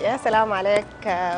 يا سلام عليك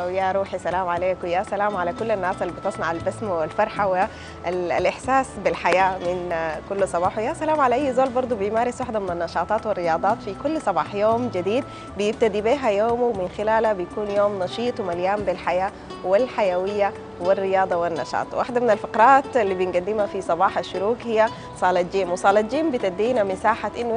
ويا روحي سلام عليك ويا سلام على كل الناس اللي بتصنع البسمة والفرحة والإحساس بالحياة من كل صباح. ويا سلام على أي زول برضو بيمارس واحدة من النشاطات والرياضات في كل صباح. يوم جديد بيبتدي بها يومه ومن خلالها بيكون يوم نشيط ومليان بالحياة والحيوية والرياضة والنشاط. واحدة من الفقرات اللي بنقدمها في صباح الشروق هي صالة جيم وصالة جيم بتدينا مساحة إنه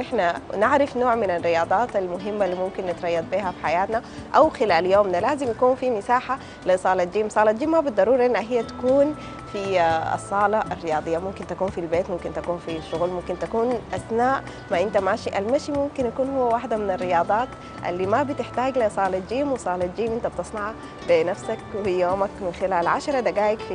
إحنا نعرف نوع من الرياضات المهمة اللي ممكن نتريض بها في حياتنا أو خلال يومنا. لازم يكون في مساحة لصالة جيم صالة جيم ما بالضرورة إنها هي تكون في الصالة الرياضية. ممكن تكون في البيت ممكن تكون في الشغل ممكن تكون أثناء ما أنت ماشي. المشي ممكن يكون هو واحدة من الرياضات اللي ما بتحتاج لصالة جيم وصالة جيم أنت بتصنعها بنفسك في يومك من خلال عشر دقائق في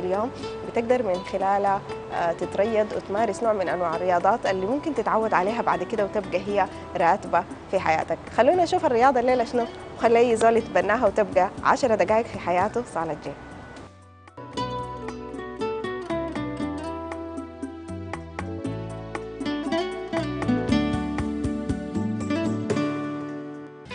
اليوم. بتقدر من خلالها آه، تتريض وتمارس نوع من أنواع الرياضات اللي ممكن تتعود عليها بعد كده وتبقى هي راتبة في حياتك. خلونا نشوف الرياضة الليلة شنو؟ وخلي زول يتبناها وتبقى عشر دقائق في حياته صالة جيم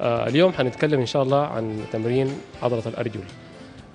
آه، اليوم حنتكلم إن شاء الله عن تمرين عضلة الأرجل.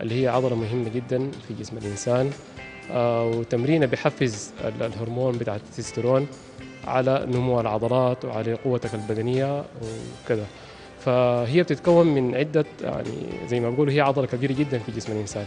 اللي هي عضلة مهمة جدا في جسم الإنسان آه، وتمرينها بيحفز ال- الهرمون بتاع التستوستيرون على نمو العضلات وعلى قوتك البدنية وكذا. فهي بتتكون من عدة يعني زي ما بقولوا هي عضلة كبيرة جدا في جسم الإنسان.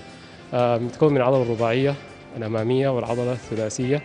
آه، بتتكون من العضلة الرباعية الأمامية والعضلة الثلاثية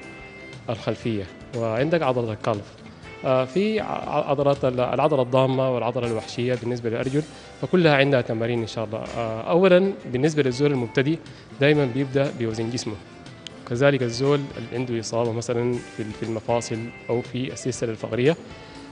الخلفية وعندك القلب. آه، في ع- عضلات ال- العضلة الضامة والعضلة الوحشية بالنسبة للارجل فكلها عندها تمارين إن شاء الله. آه، اولا بالنسبة للزول المبتدئ دائما بيبدأ بوزن جسمه. كذلك الزول اللي عنده إصابة مثلا في في المفاصل أو في السلسلة الفقرية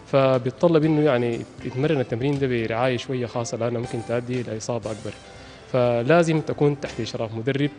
فبيتطلب إنه يعني يتمرن التمرين ده برعاية شوية خاصة لأنه ممكن تؤدي إلى إصابة أكبر. فلازم تكون تحت إشراف مدرب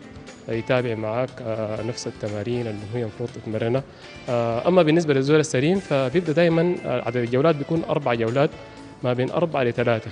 يتابع معك آه، نفس التمارين اللي هي المفروض تتمرنها. آه، أما بالنسبة للزول السليم فبيبدأ دائما عدد الجولات بيكون أربع جولات ما بين أربعة لثلاثه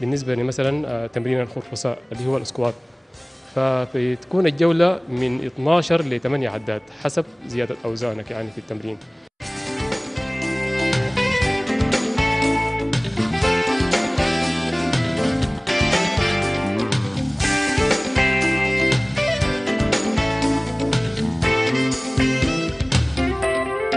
بالنسبة لمثلا آه، تمرين الخرفساء اللي هو الاسكوات فبتكون الجولة من 12 ل 8 عدات حسب زيادة أوزانك يعني في التمرين.